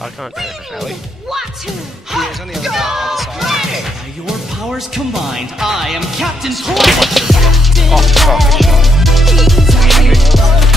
I can't do it, Sally. Here's. Now your powers combined, I am Captain Corn. Oh, fuck.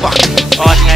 Fuck. Oh,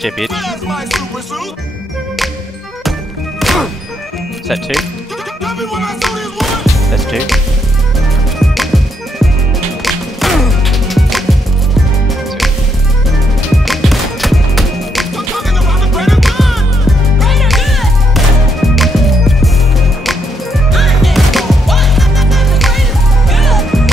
Gotcha, bitch. Set two. That's two.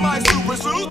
my super suit.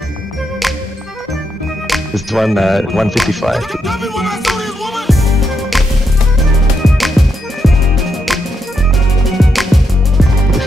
It's one uh, 155.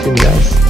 anything guys.